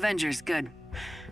Avengers, good.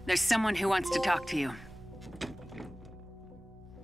There's someone who wants to talk to you.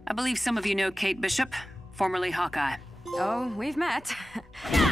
I believe some of you know Kate Bishop, formerly Hawkeye. Oh, we've met.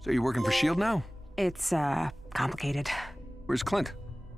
So you're working for S.H.I.E.L.D. now? It's, uh, complicated. Where's Clint?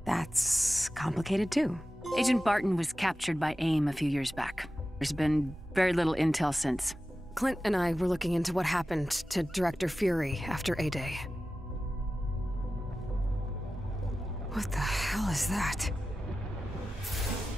That's complicated too. Agent Barton was captured by AIM a few years back. There's been very little intel since. Clint and I were looking into what happened to Director Fury after A-Day. What the hell is that?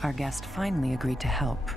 Our guest finally agreed to help.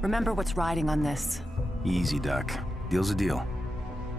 Remember what's riding on this. Easy, Duck. Deal's a deal.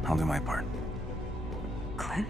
I'll do my part. Clint?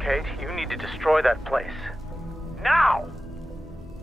Kate, you need to destroy that place. Now!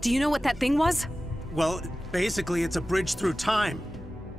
Do you know what that thing was? Well, basically, it's a bridge through time.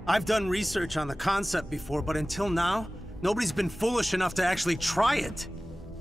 I've done research on the concept before, but until now, nobody's been foolish enough to actually try it.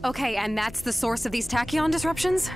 Okay, and that's the source of these tachyon disruptions?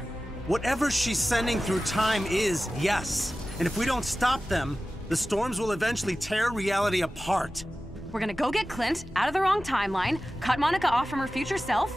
Whatever she's sending through time is, yes. And if we don't stop them, the storms will eventually tear reality apart. We're gonna go get Clint out of the wrong timeline, cut Monica off from her future self.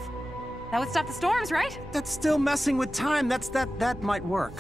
That would stop the storms, right? That's still messing with time. That's that that might work.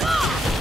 No! Ah!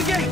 The gate!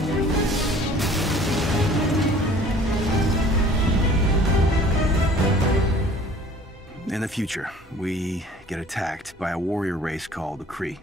In the future, we get attacked by a warrior race called the Kree.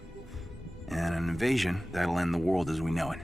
And an invasion that'll end the world as we know it.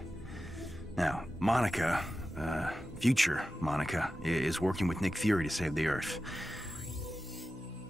Now, Monica, uh, future Monica, is working with Nick Fury to save the Earth.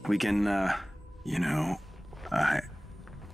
We can, uh, you know, I.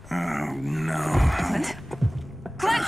Oh no. Clint!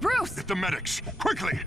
Bruce! Get the medics, quickly!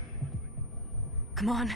Come on.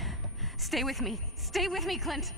Stay with me. Stay with me, Clint.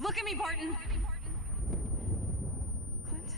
Look at me, Barton. Clint?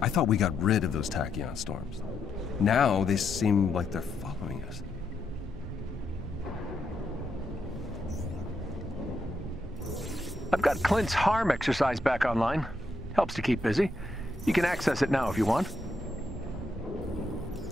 I thought we got rid of those tachyon storms. Now they seem like they're following us. I've got Clint's HARM exercise back online. Helps to keep busy. You can access it now if you want.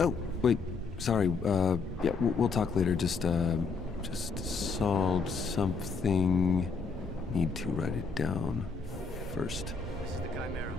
Oh, wait. Sorry. Uh, yeah, we'll, we'll talk later. Just, uh, just solved something. Need to write it down first. This is the Chimera.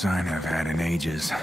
sign I've had in ages.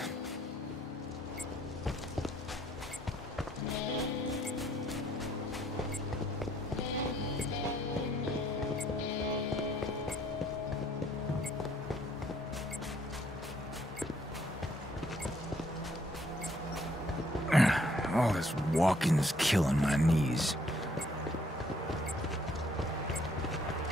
All this walking's killing my knees.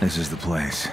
This is the place.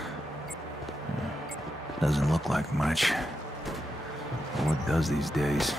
Doesn't look like much. Does these days?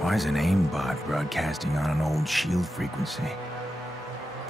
Why is an AIM bot broadcasting on an old S.H.I.E.L.D. frequency?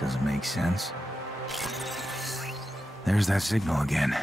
Doesn't make sense. There's that signal again.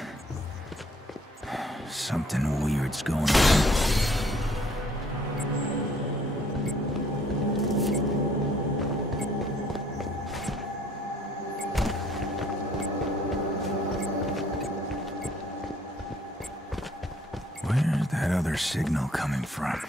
Signal coming from?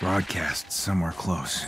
Broadcast somewhere close.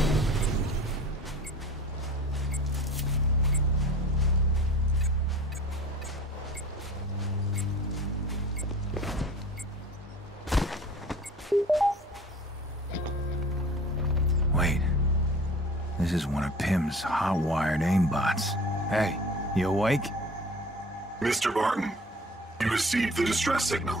Received the distress signal.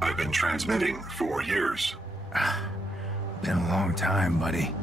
I've been transmitting for years. Been a long time, buddy.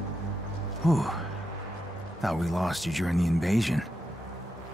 Whew. Thought we lost you during the invasion.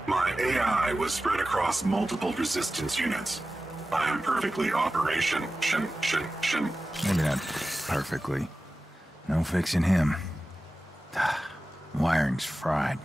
My AI was spread across multiple resistance units. I am perfectly operation. Shin, shin, shin. Maybe not perfectly. No fixing him. Wiring's fried.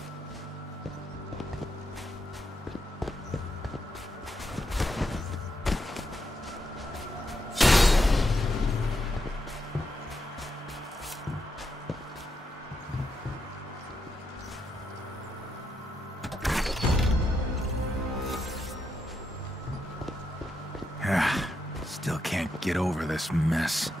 This mess.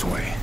this way.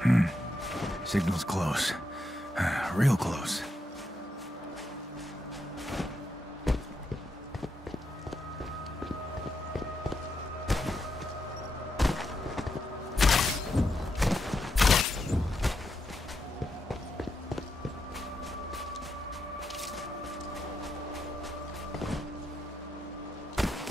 Hmm.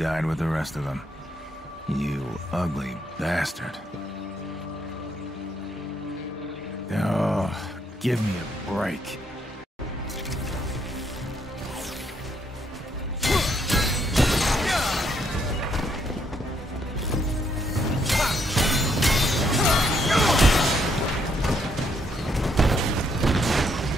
Died with the rest of them. You ugly bastard. Oh, give me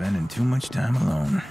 spending too much time alone.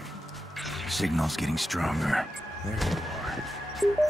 Signal's getting stronger. There you are.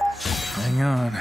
Hang on.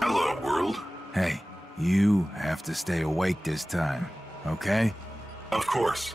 Hello, world. Hey, you have to stay awake this time, okay? Of course.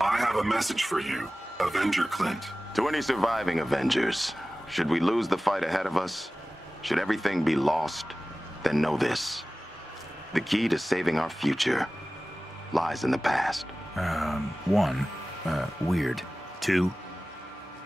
I have a message for you, Avenger Clint. To any surviving Avengers, should we lose the fight ahead of us, should everything be lost, then know this. The key to saving our future lies in the past. Um, one, uh, weird. Two,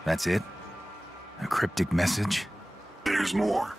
that's it? A cryptic message? There's more.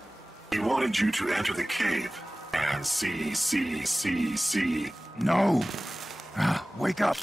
He wanted you to enter the cave and see, see, see, see. No! Ah, wake up!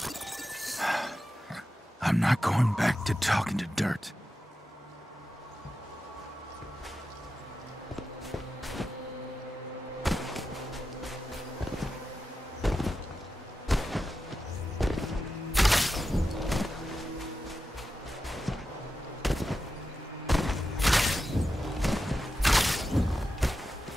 I'm not going back to talking to dirt.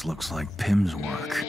This looks like Pym's work.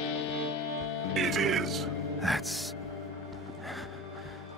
It is. That's...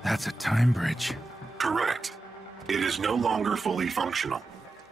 That's a time bridge. Correct. It is no longer fully functional,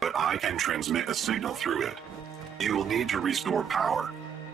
but I can transmit a signal through it. You will need to restore power.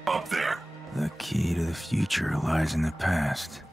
Up there. The key to the future lies in the past.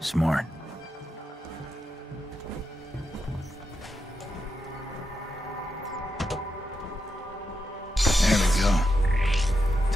Smart.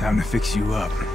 Time to fix you up.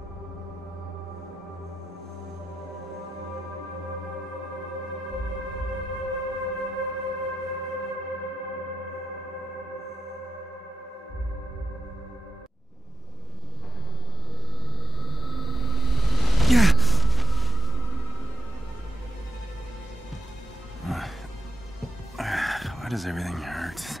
Does everything hurt?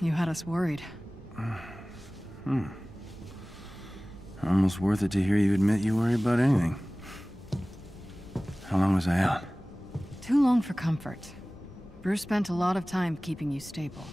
You had us worried. Hmm. Almost worth it to hear you admit you worry about anything. How long was I out? Too long for comfort. Bruce spent a lot of time keeping you stable.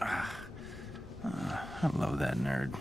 I love that nerd.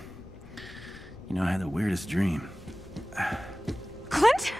You know, I had the weirdest dream. Clint?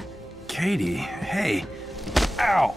Katie, hey. Ow!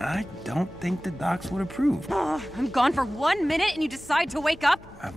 I don't think the docs would approve. Oh, I'm gone for one minute and you decide to wake up? I'm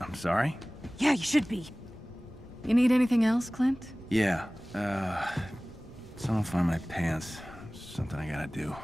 I'm sorry? Yeah, you should be. You need anything else, Clint? Yeah, uh... Someone find my pants. Something I gotta do.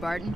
Barton.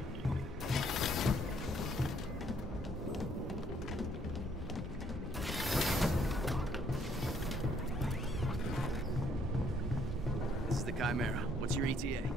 This is the Chimera. What's your ETA?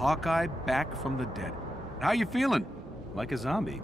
Hawkeye back from the dead. How you feeling? Like a zombie.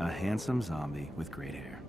A handsome zombie with great hair.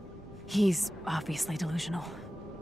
He's obviously delusional.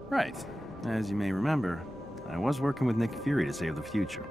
Right. As you may remember, I was working with Nick Fury to save the future.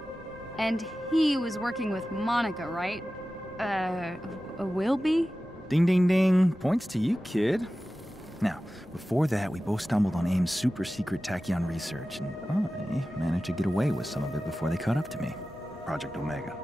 And he was working with Monica, right? Uh, will be? Ding ding ding. Points to you, kid. Now, before that, we both stumbled on AIM's super secret tachyon research, and I managed to get away with some of it before they caught up to me. Project Omega.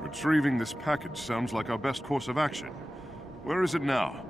Retrieving this package sounds like our best course of action. Where is it now?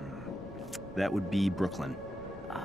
that would be Brooklyn. Uh,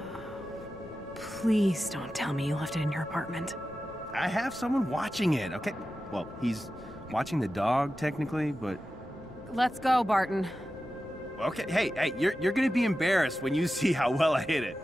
please don't tell me you left it in your apartment. I have someone watching it, okay? Well, he's watching the dog, technically, but... Let's go, Barton. Okay, hey, hey, you're, you're gonna be embarrassed when you see how well I hit it.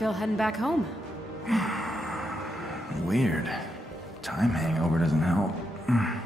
How's feel heading back home? Weird. Time hangover doesn't help. I'm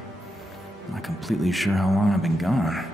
not completely sure how long I've been gone.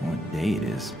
What day it is.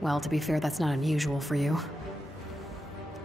Well, to be fair, that's not unusual for you.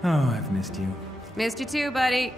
Oh, I've missed you. Missed you too, buddy.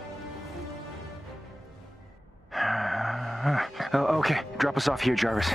Oh, okay, drop us off here, Jarvis.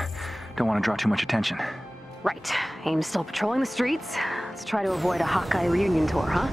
Don't want to draw too much attention. Right. AIM's still patrolling the streets. Let's try to avoid a Hawkeye reunion tour, huh?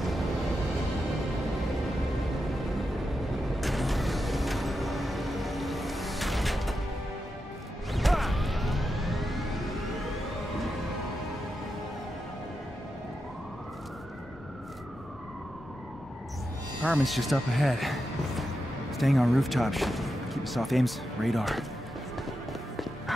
Apartment's just up ahead. Staying on rooftops should keep us off AIM's radar.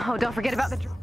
Oh, don't forget about the...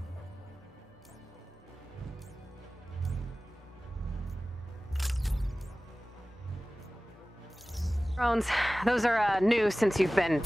dr- Drones. Those are, uh, new since you've been...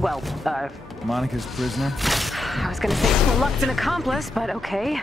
Well, uh, Monica's prisoner. I was gonna say reluctant accomplice, but okay.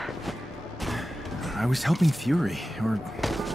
I was helping Fury, or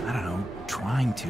I don't know, trying to.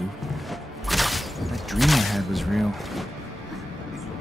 That dream I had was real.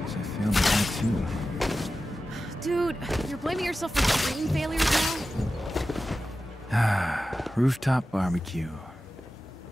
Guess I failed at that too. Dude, you're blaming yourself for dream failures now? Ah, rooftop barbecue.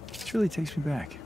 This really takes me back.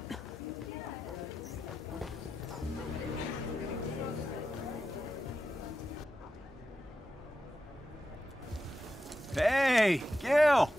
Hey, Gil!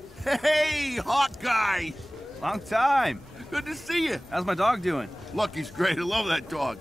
Hey, hot guy! Long time. Good to see you. How's my dog doing? Lucky's great. I love that dog.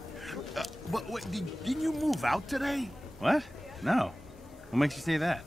Uh, but wait, did, didn't you move out today? What? No. What makes you say that?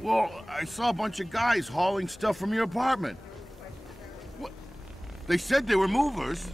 Well, I saw a bunch of guys hauling stuff from your apartment. What? They said they were movers.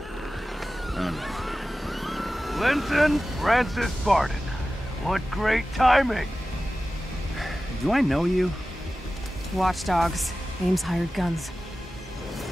Oh, Clinton Francis Barton. What great timing. Do I know you? Watchdogs. AIM's hired guns.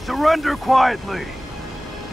Surrender quietly,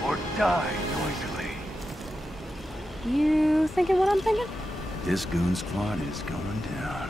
or die noisily. You thinking what I'm thinking? This goon squad is going down.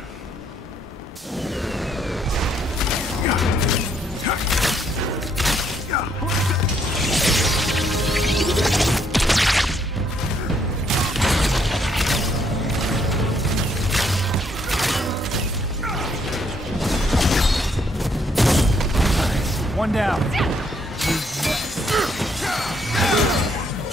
One down.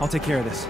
I'll take care of this.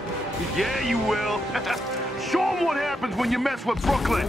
Yeah, you will. Show them what happens when you mess with Brooklyn.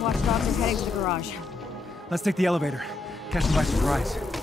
Watchdogs is heading to the garage. Let's take the elevator. Catch them by surprise.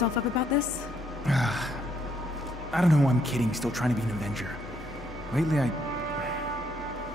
Yourself up about this? I don't know why I'm kidding, still trying to be an Avenger. Lately, I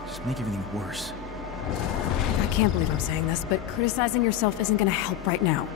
just make everything worse. I can't believe I'm saying this, but criticizing yourself isn't gonna help right now.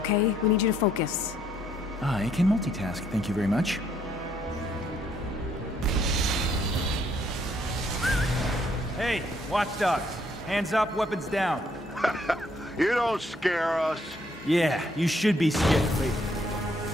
Okay? We need you to focus. Ah, I can multitask, thank you very much. Hey, watchdogs. Hands up, weapons down. You don't scare us. Yeah, you should be scared.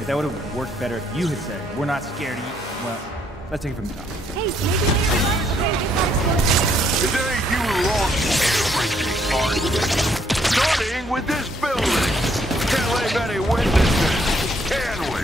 Wait, wait that would have worked better if you had said, we're not scared of you. Well, let's take it from the top. Hey, maybe later. Okay, just got exploded. Today you lost everything, Barton. Starting with this building. Can't leave any witnesses, can we?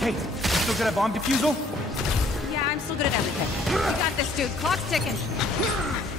Hey, you still got a bomb defusal? Yeah, I'm still good at everything. We got this, dude. Clock's ticking.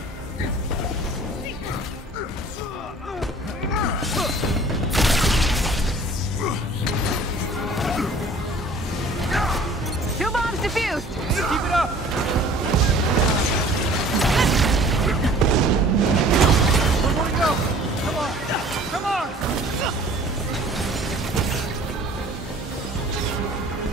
Defused! Keep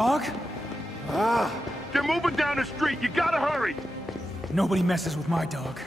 dog? Ah, they're moving down the street. You gotta hurry. Nobody messes with my dog.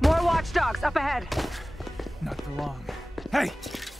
More watchdogs up ahead. Not for long. Hey,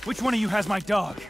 which one of you has my dog?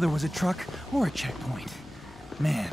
Know there was a truck or a checkpoint. Man,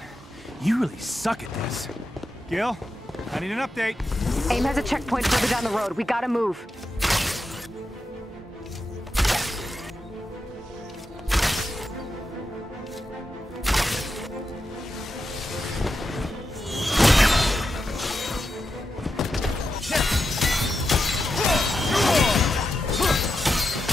you really suck at this. Gil, I need an update. AIM has a checkpoint further down the road. We gotta move.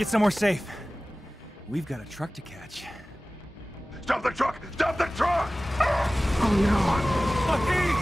Get somewhere safe. We've got a truck to catch. Stop the truck! Stop the truck! Oh no. Lucky!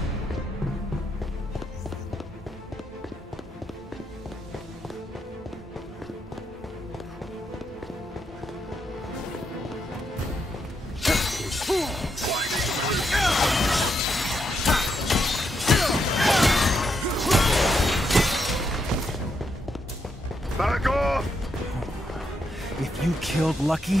Lucky,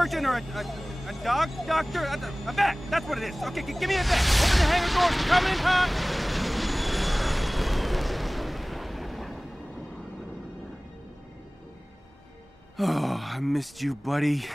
surgeon, or a, a, a dog doctor, a, a vet. That's what it is. Okay, give me a vet. Open the hangar doors. We're coming in hot. Oh, I missed you, buddy.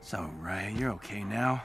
It's all right. You're okay now.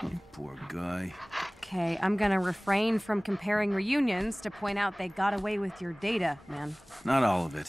You poor guy. Okay, I'm gonna refrain from comparing reunions to point out they got away with your data, man. Not all of it.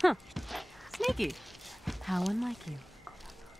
Huh. Sneaky. How unlike you.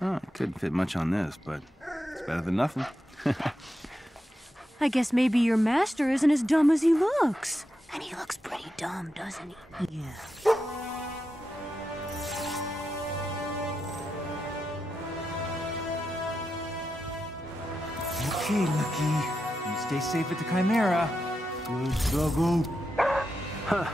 Oh, I couldn't fit much on this, but it's better than nothing. I guess maybe your master isn't as dumb as he looks. And he looks pretty dumb, doesn't he? Yeah. Okay, Lucky. You stay safe at the Chimera. Good struggle. Huh.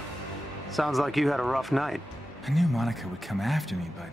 Sounds like you had a rough night. I knew Monica would come after me, but...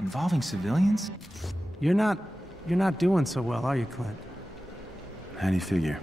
Involving civilians? You're not... you're not doing so well, are you, Clint? How do you figure?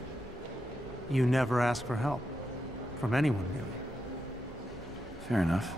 You never ask for help. From anyone, really. Fair enough.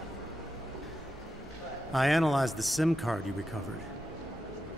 I analyzed the SIM card you recovered.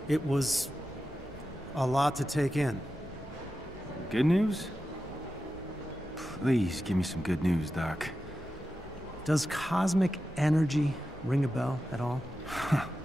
It was... a lot to take in. Good news? Please give me some good news, Doc. Does cosmic energy ring a bell at all?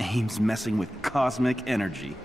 AIM's messing with cosmic energy.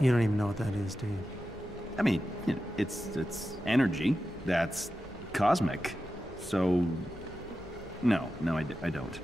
You don't even know what that is, do you? I mean, you know, it's it's energy that's cosmic. So, no, no, I, I don't.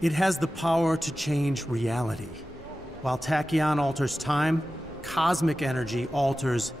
It has the power to change reality. While tachyon alters time, cosmic energy alters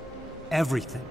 everything.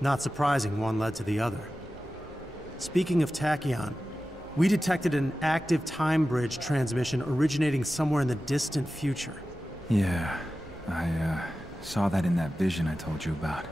Not surprising, one led to the other. Speaking of tachyon, we detected an active time bridge transmission originating somewhere in the distant future. Yeah, I, uh, saw that in that vision I told you about.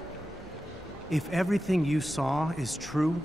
If everything you saw is true,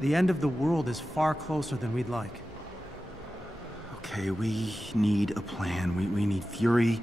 the end of the world is far closer than we'd like. Okay, we need a plan. We, we need Fury.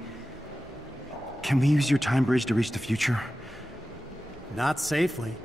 Can we use your time bridge to reach the future? Not safely.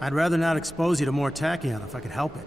I'd rather not expose you to more tachyon if I could help it.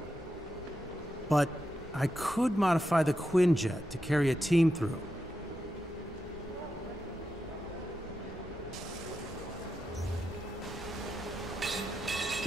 But I could modify the Quinjet to carry a team through.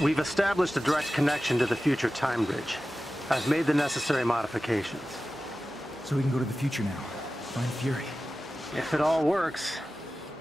We've established a direct connection to the future time bridge. I've made the necessary modifications. So we can go to the future now. Find Fury. If it all works,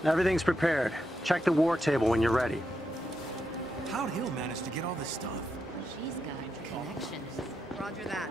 everything's prepared. Check the war table when you're ready. How'd Hill manage to get all this stuff? Roger that.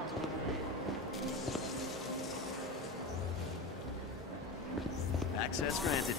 Access granted.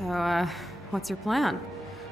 So, uh, what's your plan?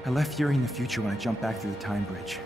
I left Fury in the future when I jumped back through the time bridge.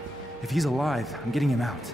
If he's alive, I'm getting him out.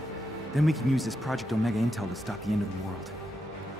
Then we can use this Project Omega intel to stop the end of the world.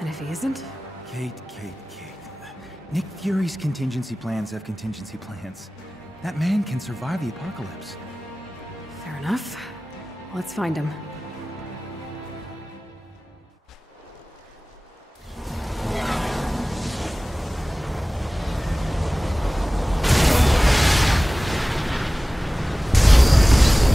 And if he isn't? Kate, Kate, Kate. Nick Fury's contingency plans have contingency plans. That man can survive the apocalypse. Fair enough. Let's find him.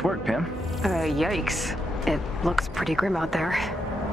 Nice work, Pim. Uh, yikes. It looks pretty grim out there.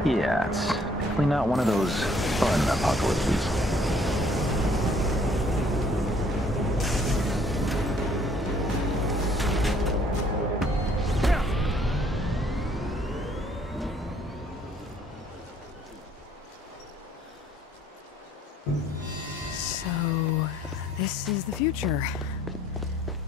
Yeah, it's definitely not one of those fun apocalypses. So, this is the future.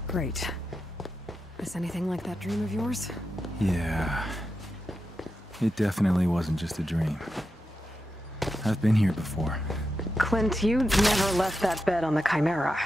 Great. Is anything like that dream of yours? Yeah. It definitely wasn't just a dream. I've been here before. Clint, you never left that bed on the Chimera.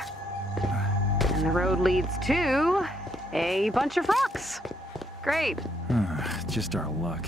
And the road leads to a bunch of rocks. Great. just our luck.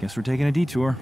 Guess we're taking a detour.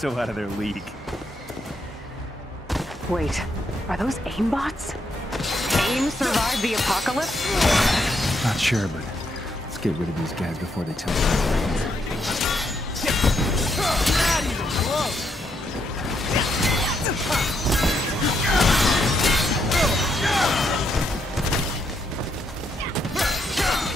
So out of their league. Wait, are those AIM bots? AIM survived the apocalypse? Not sure, but let's get rid of these guys before they tell us.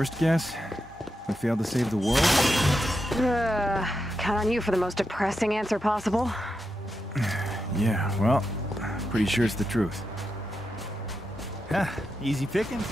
First guess? I failed to save the world? Uh, count on you for the most depressing answer possible. Yeah, well, pretty sure it's the truth. Ha, easy pickings.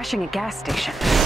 AIM trashing a gas station?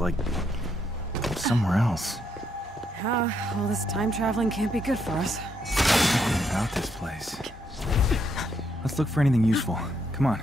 Like somewhere else. Uh, all this time traveling can't be good for us. Something about this place. Let's look for anything useful. Come on.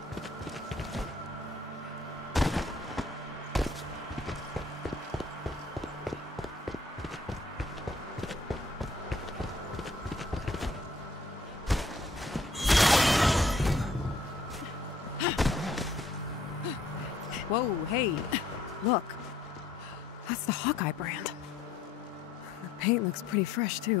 Pretty fresh, too.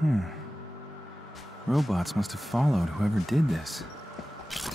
Hmm. Robots must have followed whoever did this.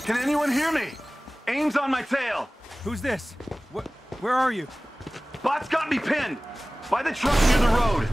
Can anyone hear me? AIM's on my tail. Who's this? What? Where are you? Bot's got me pinned. By the truck near the road.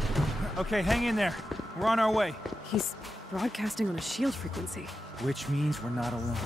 Okay, hang in there. We're on our way. He's broadcasting on a S.H.I.E.L.D. frequency. Which means we're not alone.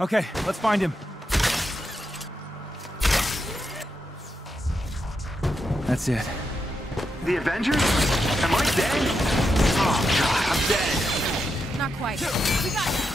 Okay, let's find him. That's it. The Avengers? Am I dead? Oh god, I'm dead. Not quite. We got you.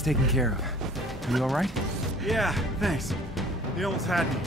AIM's taken care of. Are You alright? Yeah, thanks. You almost had me.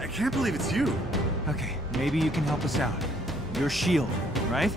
I can't believe it's you. Okay, maybe you can help us out. You're S.H.I.E.L.D., right?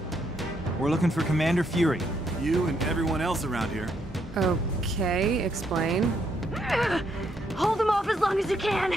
We're looking for Commander Fury. You and everyone else around here. Okay, explain. Hold him off as long as you can.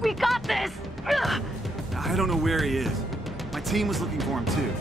We got this. I don't know where he is. My team was looking for him too.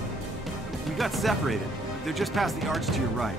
We got separated. They're just past the arch to your right.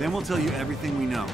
Then we'll tell you everything we know.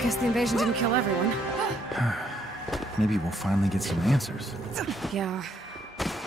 Guess the invasion didn't kill everyone. Maybe we'll finally get some answers. Yeah.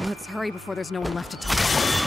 Let's hurry before there's no one left to talk to.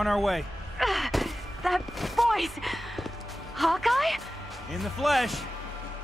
On our way. That voice! Hawkeye? In the flesh.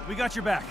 We got your back.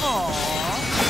I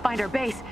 these find our base.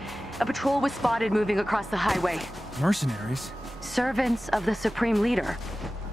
A patrol was spotted moving across the highway. Mercenaries? Servants of the Supreme Leader.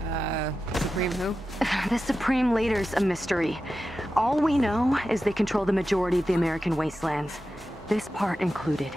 Uh, Supreme who? The Supreme Leader's a mystery. All we know is they control the majority of the American wastelands. This part included.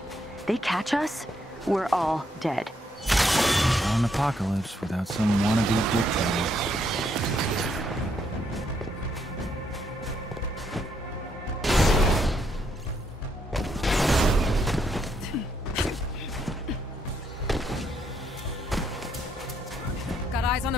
They catch us, we're all dead. Not an apocalypse without some wannabe dictator.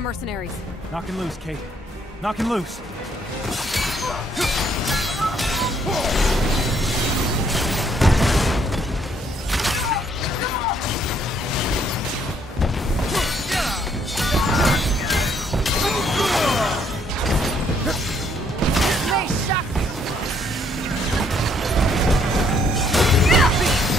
The mercenaries. Knocking loose, Kate. Knocking loose.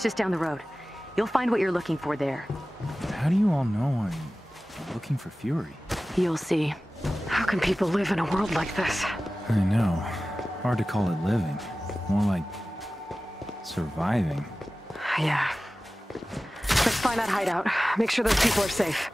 Hideout's just down the road. You'll find what you're looking for there. How do you all know I'm looking for Fury? You'll see. How can people live in a world like this? I know. Hard to call it living. More like surviving. Yeah. Let's find that hideout. Make sure those people are safe.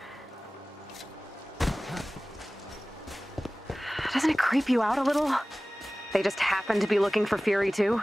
Doesn't it creep you out a little? They just happen to be looking for Fury too?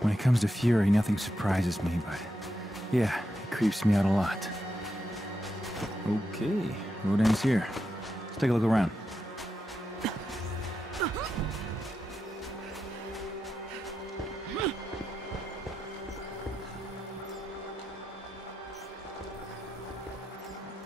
When it comes to Fury, nothing surprises me, but yeah, it creeps me out a lot. Okay, road ends here. Let's take a look around.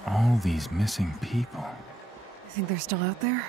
All these missing people. You think they're still out there?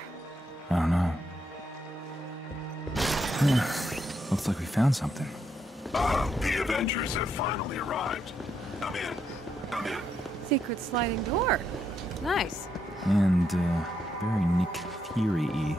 I don't know. Looks like we found something. Ah, the Avengers have finally arrived. Come in. Come in. Secret sliding door. Nice. And, uh, very Nick Fury-y.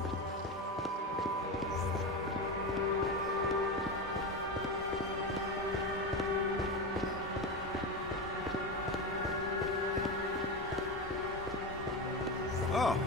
Oh,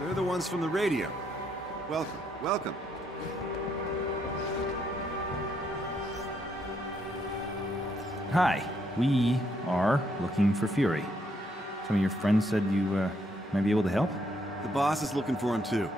they're the ones from the radio. Welcome, welcome. Hi, we are looking for Fury. Some of your friends said you, uh, might be able to help? The boss is looking for him too.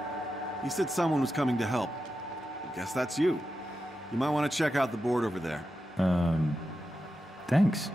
He said someone was coming to help. I guess that's you. You might want to check out the board over there. Um, thanks.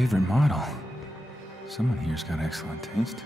Favorite model. Someone here's got excellent taste.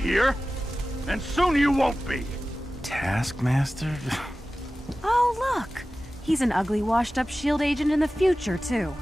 Here. And soon you won't be. Taskmaster? Oh, look! He's an ugly, washed up SHIELD agent in the future, too.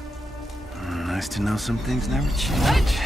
Mm, nice to know some things never change.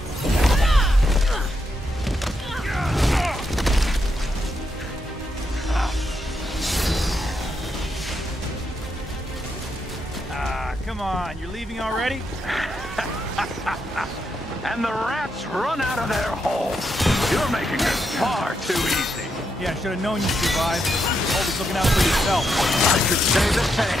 Have known you'd survive. Always looking out for yourself. I could say the same.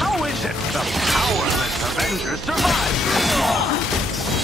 How is it the powerless Avengers survive this long?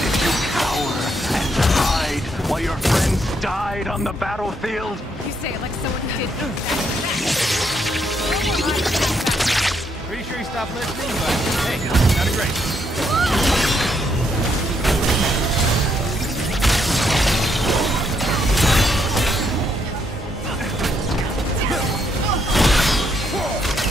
Did you cower and hide while your friends died on the battlefield? You say it like someone did. Pretty sure he stopped listening, but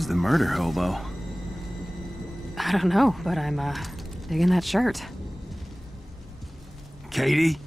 Who's the murder hobo? I don't know, but I'm, uh, digging that shirt. Katie?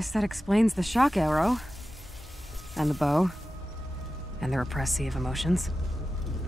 Guess that explains the shock arrow. And the bow. And the repressive emotions.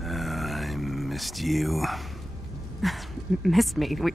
Uh, I missed you. Missed me? Wait.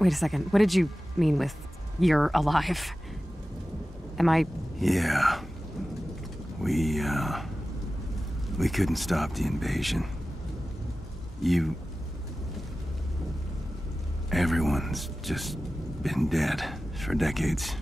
Wait a second. What did you mean with you're alive? Am I. Yeah. We, uh. We couldn't stop the invasion. You. Everyone's just been dead for decades.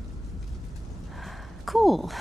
Cool.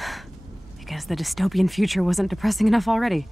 I guess the dystopian future wasn't depressing enough already.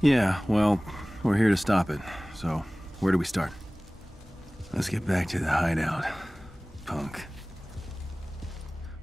Yeah, well, we're here to stop it. So, where do we start? Let's get back to the hideout, punk.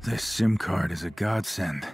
This SIM card is a godsend.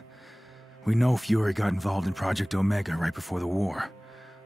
We know Fury got involved in Project Omega right before the war.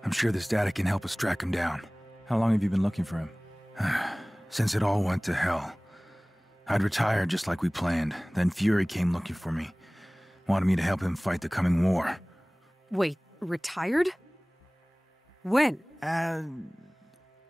I'm sure this data can help us track him down. How long have you been looking for him? Since it all went to hell. I'd retired just like we planned. Then Fury came looking for me. Wanted me to help him fight the coming war. Wait, retired? When? Uh,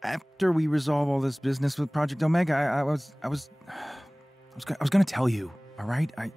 after we resolve all this business with Project Omega, I, I was, I was, I was, I was gonna tell you. All right, I.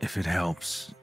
If it helps,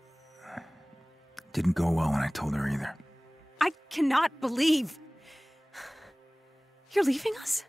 didn't go well when I told her either. I cannot believe. You're leaving us?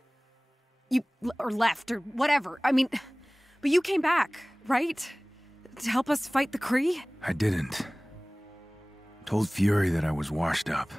You. or left, or whatever. I mean. But you came back, right? To help us fight the Kree? I didn't. Told Fury that I was washed up.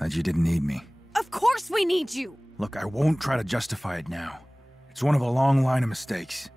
That you didn't need me. Of course we need you! Look, I won't try to justify it now. It's one of a long line of mistakes.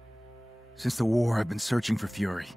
Since the war, I've been searching for Fury.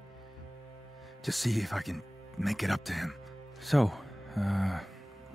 To see if I can make it up to him. So, uh,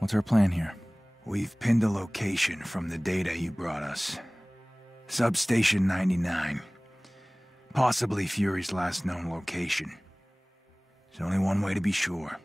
what's our plan here? We've pinned a location from the data you brought us. Substation 99. Possibly Fury's last known location. There's only one way to be sure.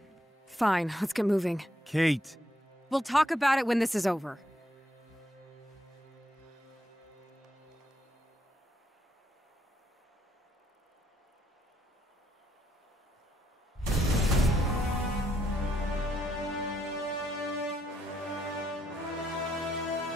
Fine, let's get moving. Kate. We'll talk about it when this is over.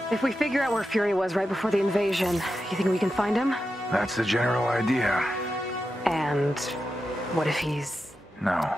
If we figure out where Fury was right before the invasion, you think we can find him? That's the general idea. And what if he's... No.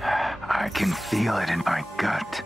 I can feel it in my gut.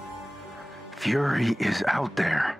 Fury is out there.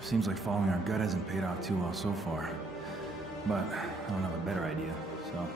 Seems like following our gut hasn't paid off too well so far. But I don't have a better idea, so...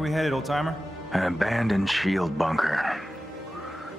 Where are we headed, old-timer? An abandoned SHIELD bunker.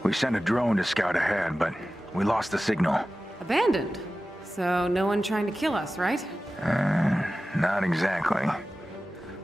We sent a drone to scout ahead, but we lost the signal. Abandoned. So no one trying to kill us, right? Uh, not exactly.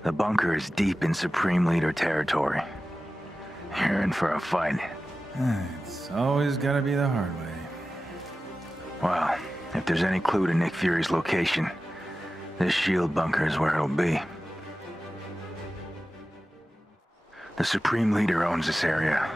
The bunker is deep in Supreme Leader territory. You're in for a fight. It's always gotta be the hard way. Well, if there's any clue to Nick Fury's location, this SHIELD bunker is where it'll be. Supreme Leader owns this area,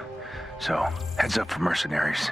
so heads up for mercenaries.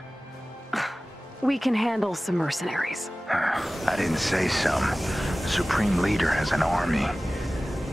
We can handle some mercenaries. I didn't say some. The Supreme Leader has an army.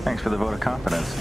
Thanks for the vote of confidence.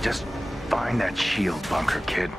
Just find that SHIELD bunker, kid.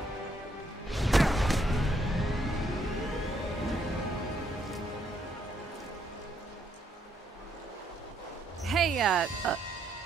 Hey, uh, uh,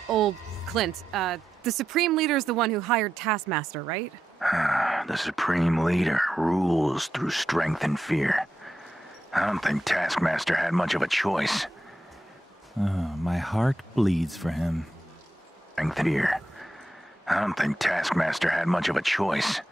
old Clint, uh, the Supreme Leader's the one who hired Taskmaster, right? the Supreme Leader rules through strength and fear. I don't think Taskmaster had much of a choice. Oh, my heart bleeds for him. Strength and fear. I don't think Taskmaster had much of a choice.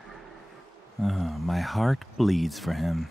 Oh, my heart bleeds for him.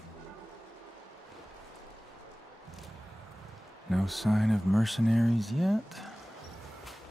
No sign of mercenaries yet?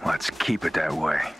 Let's keep it that way.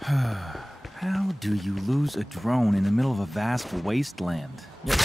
How do you lose a drone in the middle of a vast wasteland? Yep.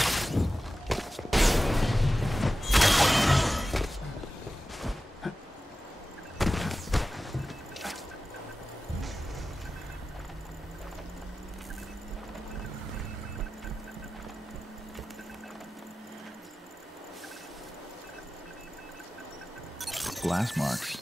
Glass marks.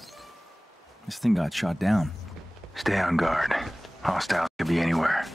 This thing got shot down. Stay on guard. Hostiles could be anywhere.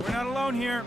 We're not alone here.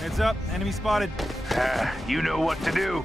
Heads up, enemy spotted. Ah, you know what to do.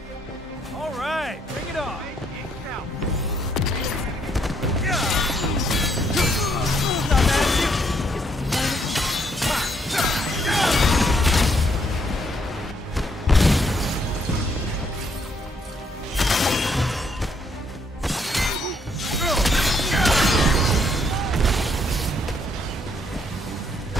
All right, bring it on.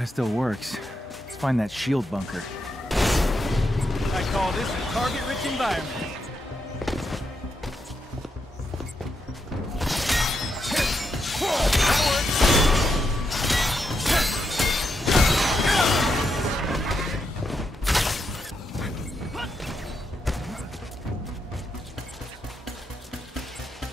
Glad it still works. Let's find that SHIELD bunker. I call this a target-rich environment.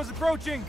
Tango's approaching!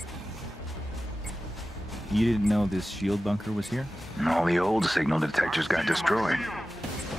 You didn't know this SHIELD bunker was here? And All the old signal detectors got destroyed.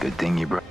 Good thing you brought...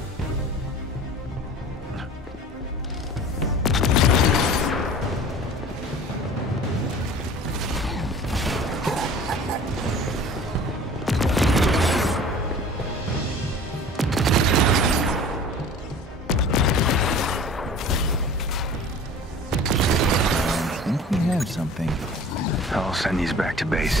to base.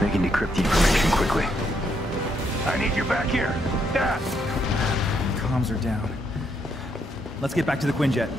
They can decrypt the information quickly. I need you back here. Dad! Comms are down. Let's get back to the Quinjet.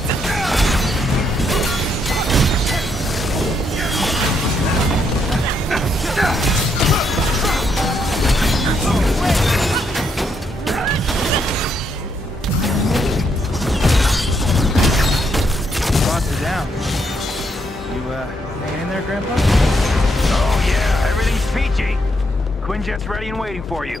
Waiting for you.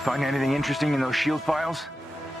Find anything interesting in those SHIELD files?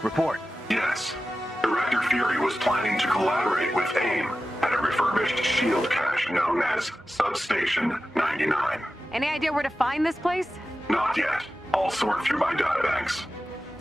Report. Yes. Director Fury was planning to collaborate with AIM at a refurbished SHIELD cache known as Substation 99. Any idea where to find this place? Not yet. I'll sort through my databanks.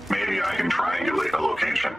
Maybe I can triangulate a location.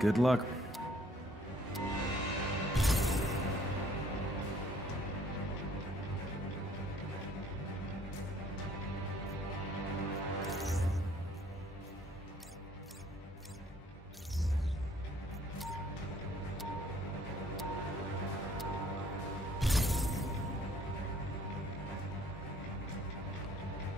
Good luck.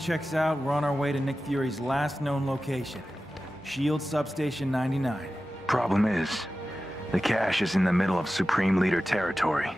Checks out, we're on our way to Nick Fury's last known location. SHIELD Substation 99. Problem is, the cache is in the middle of Supreme Leader territory.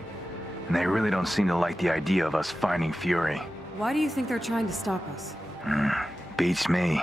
And they really don't seem to like the idea of us finding Fury. Why do you think they're trying to stop us? Hmm, beats me.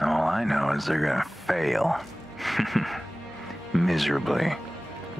All I know is they're gonna fail. Miserably.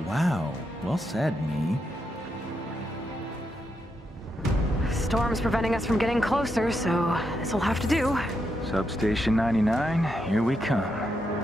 Wow. Well said, me. Storm's preventing us from getting closer, so this'll have to do. Substation 99, here we come.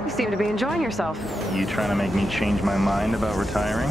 You seem to be enjoying yourself. You trying to make me change my mind about retiring?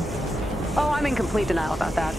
Oh, I'm in complete denial about that.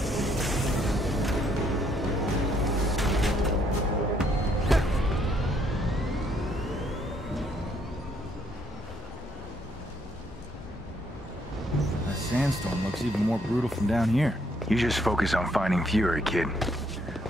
That sandstorm looks even more brutal from down here. You just focus on finding Fury, kid.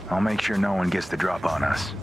I'll make sure no one gets the drop on us.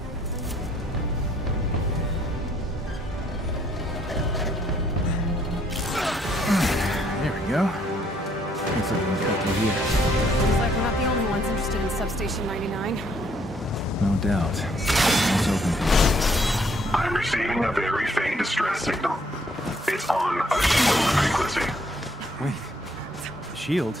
SHIELD?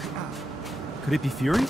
Could it be Fury?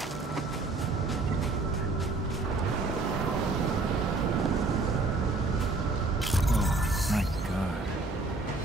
Oh my god.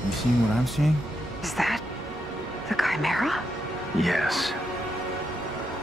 You seeing what I'm seeing? Is that the Chimera? Yes.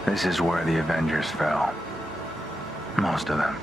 This is where the Avengers fell. Most of them.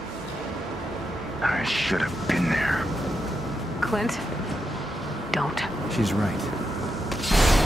I should have been there. Clint, don't. She's right.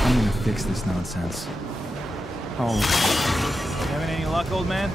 I'm gonna fix this nonsense. Oh. Having any luck, old man?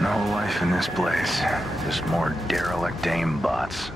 No life in this place. Just more derelict AIM bots.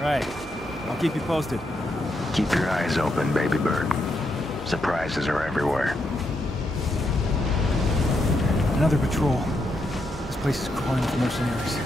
Right. I'll keep you posted. Keep your eyes open, baby bird. Surprises are everywhere. Another patrol. This place is crawling with mercenaries.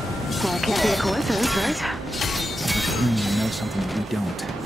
Well, it can't be a coincidence, right? This means know something that we don't.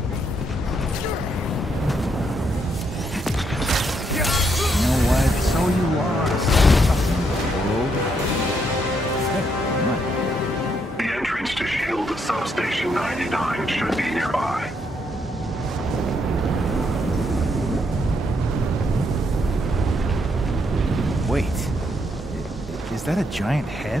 Giant head?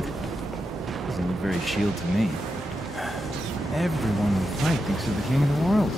Doesn't look very SHIELD to me. Everyone we fight thinks they're the king of the world.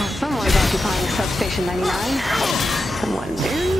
Well, someone's occupying Substation 99. Someone very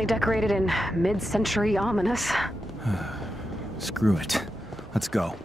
Yeah, decorated in mid-century ominous. Screw it. Let's go.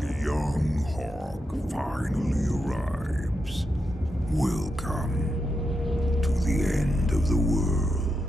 The young hawk finally arrives. Welcome to the end of the world.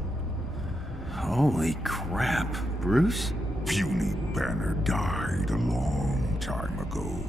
Holy crap. Bruce? Puny Banner died a long time ago.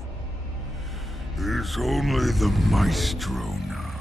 There's only the Maestro now.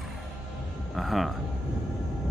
Uh huh.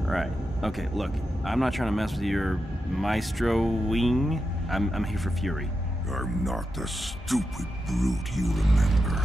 Right. Okay, look, I'm not trying to mess with your maestro wing. I'm, I'm here for Fury. I'm not the stupid brute you remember.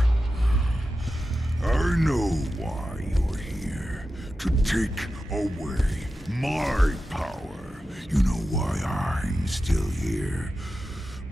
I know why you're here. To take away my power. You know why I'm still here?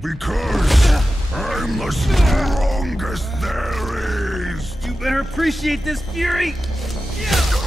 Because I'm the strongest there is! You better appreciate this, Fury! Uh-oh,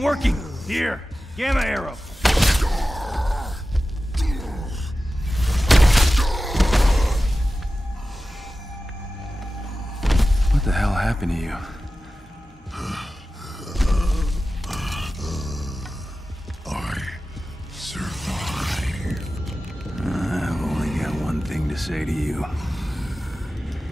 working.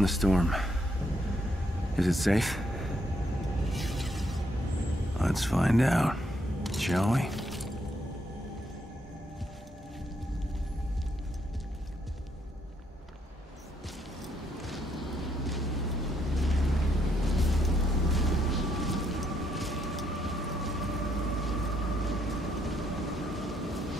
The storm. Is it safe?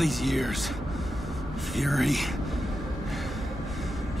These years, Fury,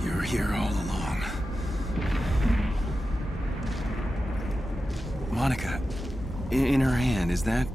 you were here all along. Monica, in, in her hand, is that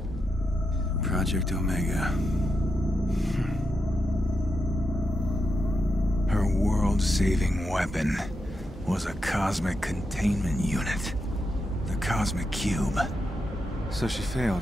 Project Omega? Hmm. Her world-saving weapon was a cosmic containment unit. The Cosmic Cube. So she failed.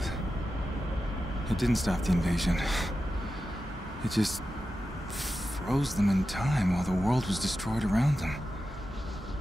It didn't stop the invasion. It just froze them in time while the world was destroyed around them.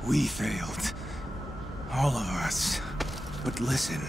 We failed. All of us. But listen.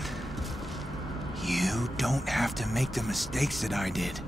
You don't have to make the mistakes that I did.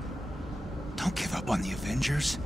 Don't give up on the Avengers.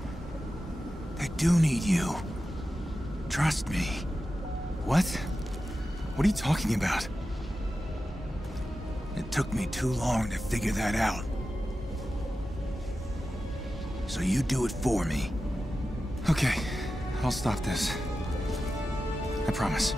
They do need you. Trust me. What? What are you talking about? It took me too long to figure that out. So you do it for me. Okay, I'll stop this. I promise.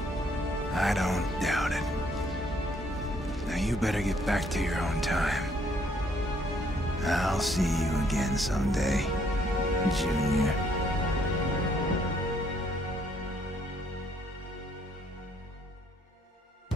I don't doubt it. Now you better get back to your own time. I'll see you again someday, Junior.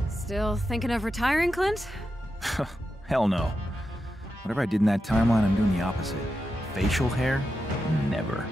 Still thinking of retiring, Clint? Hell no. Whatever I did in that timeline, I'm doing the opposite. Facial hair? Never.